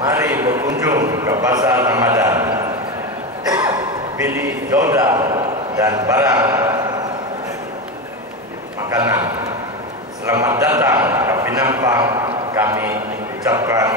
Mari berkunjung ke Pasar Ramadan. Pilih jodoh dan barang makanan. Selamat datang ke Pinampang. Kami ucapkan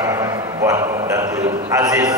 buat Datuk Aziz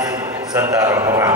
serta rombongan.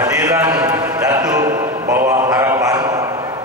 Kehadiran Datuk bawa harapan.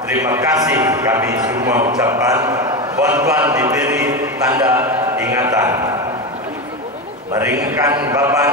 Terima kasih kami semua ucapkan. Bantuan diberi tanda ingatan. Meringkan baban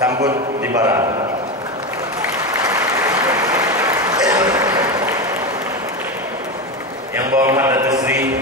sambut di barat. Yang berhormat Datuk Sri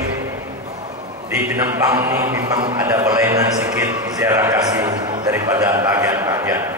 di Penampang ini memang ada pelayanan sikit ziarah kasih daripada bagian-bagian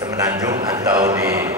Semenanjung atau di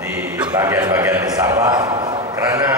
di bagian-bagian di Sabah kerana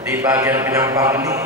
di bagian Penampang ini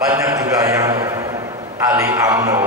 banyak juga yang ahli UMNO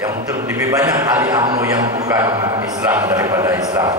yang untuk lebih banyak ahli UMNO yang bukan Islam daripada Islam.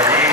Jadi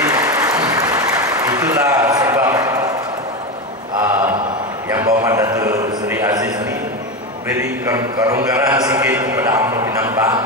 itulah sebab uh, yang bawa Datuk Seri Aziz ni beri keronggaran sikit kepada UMNO Penampang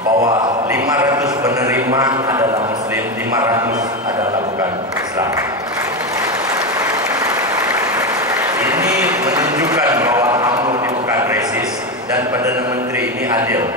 bahwa 500 penerima adalah Muslim, 500 adalah bukan Islam. Ini menunjukkan bahwa UMNO ini bukan resis dan Perdana Menteri ini adil.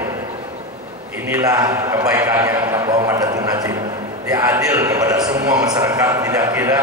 Inilah kebaikan yang Bapak Datuk Najib. Dia adil kepada semua masyarakat, tidak kira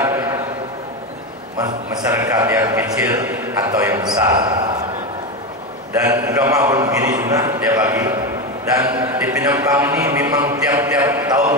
masyarakat yang kecil atau yang besar. Dan pun begini juga dia bagi. Dan di Penampang ini memang tiap-tiap tahun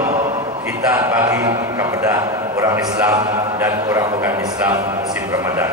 kita bagi kepada orang Islam dan orang bukan Islam musim Ramadan.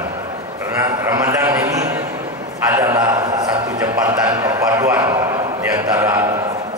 Karena Ramadan ini adalah satu jembatan perpaduan di antara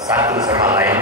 satu sama lain.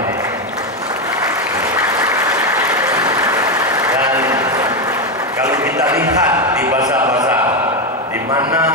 Dan kalau kita lihat di bahasa-bahasa di mana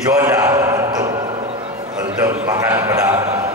pergi beli joda untuk untuk makan pada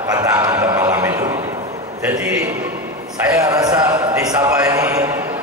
petang atau malam itu. Jadi saya rasa di Sabah ini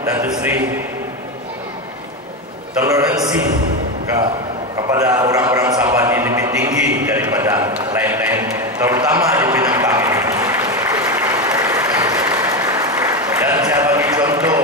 Datuk Sri toleransi ke, kepada orang-orang Sabah ini lebih tinggi daripada lain-lain, terutama di Penampang ini. Dan saya bagi contoh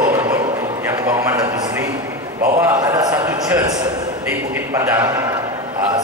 yang berhormat Datuk Sri bahwa ada satu church di Bukit Padang,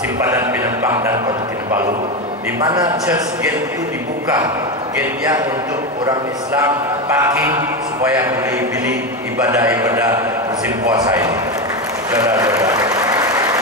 simpanan Penampang dan Kota Kinabalu, di mana church gate itu dibuka gate-nya untuk orang Islam parking supaya boleh beli ibadah-ibadah musim puasa ini. Saudara-saudara.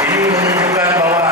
Ini menunjukkan bahwa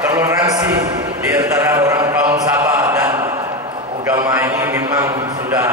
toleransi di antara orang kaum Sabah dan agama ini memang sudah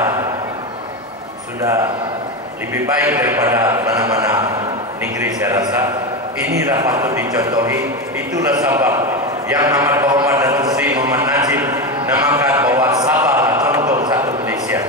sudah lebih baik daripada mana-mana negeri saya rasa. Inilah patut dicontohi. Itulah sebab yang amat berhormat dan Sri Muhammad Najib namakan bahwa Sabah contoh satu Malaysia.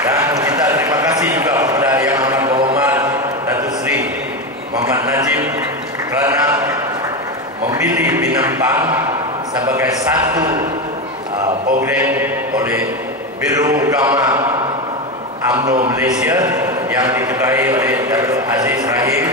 Dan kita terima kasih juga kepada yang amat berhormat Datuk Sri Muhammad Najib kerana memilih Binampang sebagai satu uh, program oleh Biro Agama UMNO Malaysia yang diketuai oleh Datuk Aziz Rahim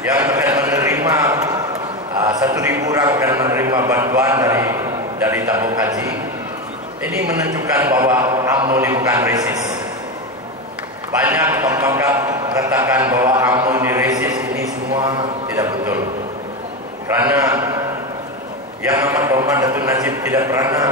yang akan menerima uh, satu ribu orang akan menerima bantuan dari dari tabung haji ini menunjukkan bahwa UMNO ini bukan resis. Banyak pembangkang mengatakan bahwa UMNO ini resis, ini semua tidak betul. Kerana yang amat Muhammad Datuk Najib tidak pernah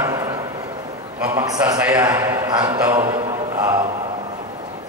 memaksa saya atau uh,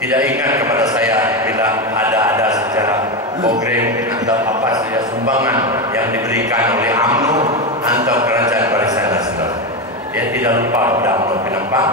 tidak ingat kepada saya bila ada-ada secara program atau apa saja sumbangan yang diberikan oleh UMNO atau Kerajaan Barisan Nasional. Dia tidak lupa pada UMNO Penampang.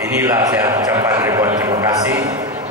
Inilah saya ucapkan ribuan terima kasih.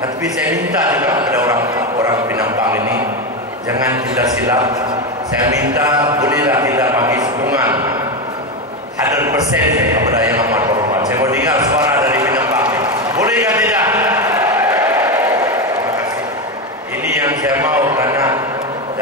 Tapi saya minta juga kepada orang orang Penampang ini jangan kita silap. Saya minta bolehlah kita bagi sokongan 100% kepada yang amat berhormat. Saya mau dengar suara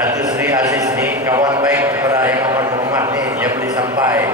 Datuk Sri Aziz ni kawan baik kepada yang amat berhormat ni dia boleh sampai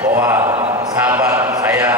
bahwa sahabat saya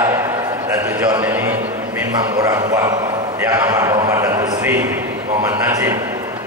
Datuk John ini memang orang kuat. Yang amat berhormat Datuk Sri Muhammad Najib.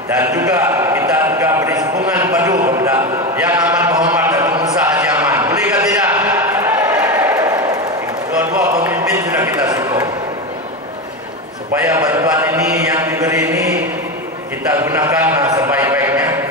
Dan juga kita juga beri sokongan padu kepada yang amat berhormat Datuk Musa Haji Aman boleh ke tidak? dua-dua pemimpin sudah kita sokong. Supaya bantuan ini yang diberi ini kita gunakan sebaik-baiknya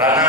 kerana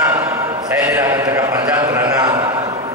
saya tidak akan cakap panjang kerana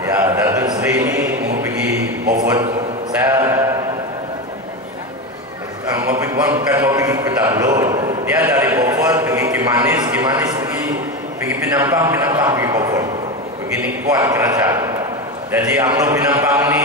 ya Datuk Sri ini mau pergi Beaufort saya uh, mau pergi bukan mau pergi ke Tablo dia dari Beaufort pergi Kimanis Kimanis pergi pergi Pinampang Pinampang pergi Beaufort begini kuat kerajaan. Jadi UMNO Pinampang ini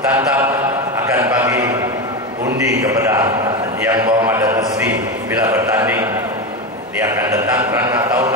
tetap akan bagi undi kepada yang Muhammad Datuk Sri bila bertanding dia akan datang kerana tahun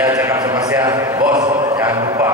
dia cakap sama saya bos jangan lupa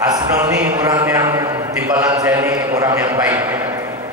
Asnol ni orang yang timbalan saya ni orang yang baik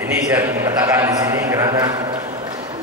ini saya katakan di sini kerana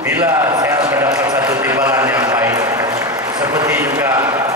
bila saya mendapat satu timbalan yang baik, seperti juga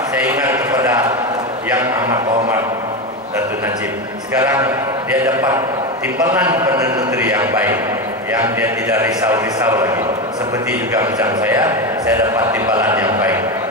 saya ingat kepada yang amat Muhammad Datuk Najib. Sekarang dia dapat timbalan Perdana Menteri yang baik, yang dia tidak risau-risau lagi. Seperti juga macam saya, saya dapat timbalan yang baik.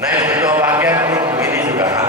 Naik ketua bahagian pun begini juga. Ha?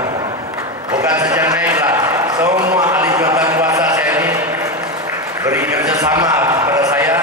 Bukan saja naiklah, semua ahli jawatan kuasa saya ini beri kerjasama kepada saya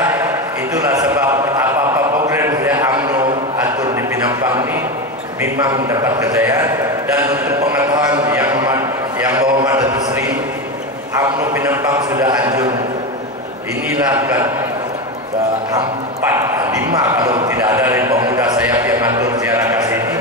itulah sebab apa-apa program yang UMNO atur di Pinampang ini memang dapat kejayaan dan untuk pengetahuan yang yang bawa Datuk Sri UMNO Pinampang sudah anjur inilah ke, ke empat lima kalau tidak ada dari pemuda saya yang atur ziarah ke sini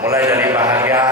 mulai dari bahagia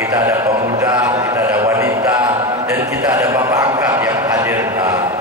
kita ada pemuda kita ada wanita dan kita ada bapak angkat yang hadir uh,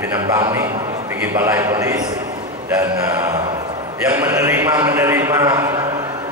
Pinambang ni pergi balai polis dan uh, yang menerima menerima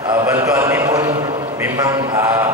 uh, bantuan ni pun memang uh,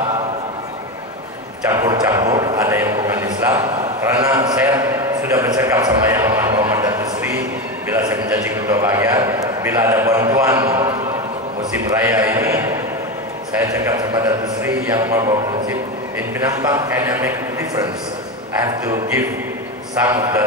campur-campur ada yang bukan Islam kerana saya sudah bercakap sama yang Muhammad Muhammad Datuk Sri bila saya menjanji kedua bahagian bila ada bantuan musim raya ini saya cakap sama Datuk Sri yang Muhammad Prinsip in Penampang can I make a difference I have to give some of the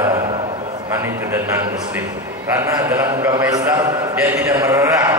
money to the non-Muslim. Karena dalam agama Islam, dia tidak mererang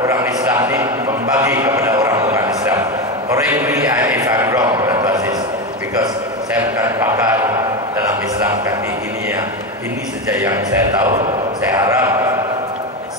orang Islam ini membagi kepada orang bukan Islam. Correct me if I'm wrong, Dr. Aziz. Because saya bukan pakar dalam Islam, tapi ini ya, ini saja yang saya tahu. Saya harap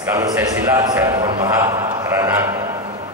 kalau saya silap, saya mohon maaf kerana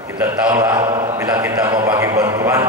kita tahulah bila kita mau bagi bantuan,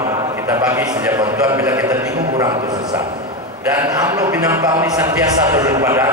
kita bagi saja bantuan bila kita tengok orang itu susah. Dan UMNO Pinampang ini sentiasa daripada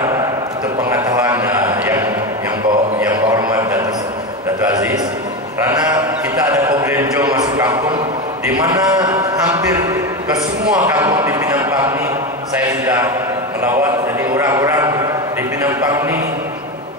untuk pengetahuan uh, yang yang yang berhormat Datuk Datuk Aziz. Kerana kita ada program Jom Masuk Kampung. Di mana hampir ke semua kampung di Pinampang ini saya sudah melawat. Jadi orang-orang di Pinampang ini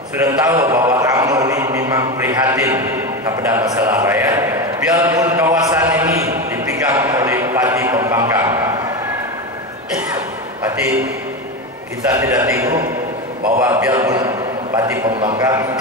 sudah tahu bahawa UMNO ini memang prihatin kepada masalah rakyat biarpun kawasan ini dipegang oleh parti pembangkang Tapi kita tidak tengok bahawa biarpun parti pembangkang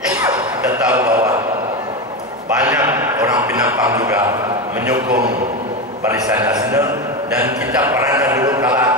kita tahu bahawa banyak orang Pinampang juga menyokong barisan nasional dan kita pernah dulu kalah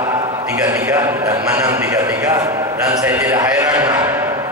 tiga-tiga dan menang tiga-tiga. Dan saya tidak heran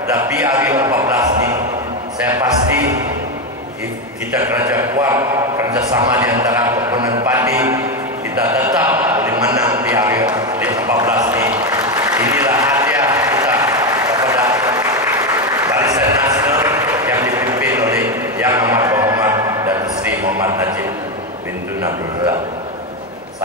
dah PRU 14 ini saya pasti kita kerja kuat kerjasama di antara komponen parti kita tetap menang di hari ke-14 ini. Inilah hadiah kita kepada Barisan Nasional yang dipimpin oleh Yang Amat Muhammad dan Sri Muhammad Najib bin Tun Abdul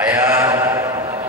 Saya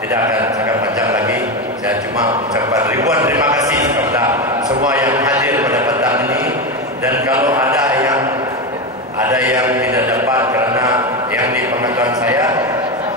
tidak akan cakap panjang lagi. Saya cuma ucapkan ribuan terima kasih kepada semua yang hadir pada petang ini. Dan kalau ada yang ada yang tidak dapat kerana yang di pengetahuan saya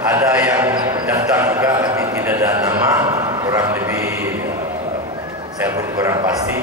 ada yang daftar juga tapi tidak ada nama kurang lebih saya pun kurang pasti.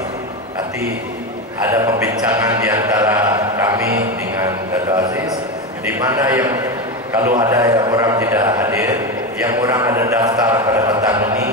Nanti ada pembincangan di antara kami dengan Dato Aziz di mana yang kalau ada yang orang tidak hadir, yang orang ada daftar pada petang ini,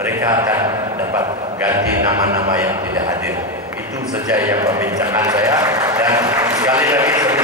mereka akan dapat ganti nama-nama yang tidak hadir. Itu saja yang perbincangan saya dan sekali lagi sebelum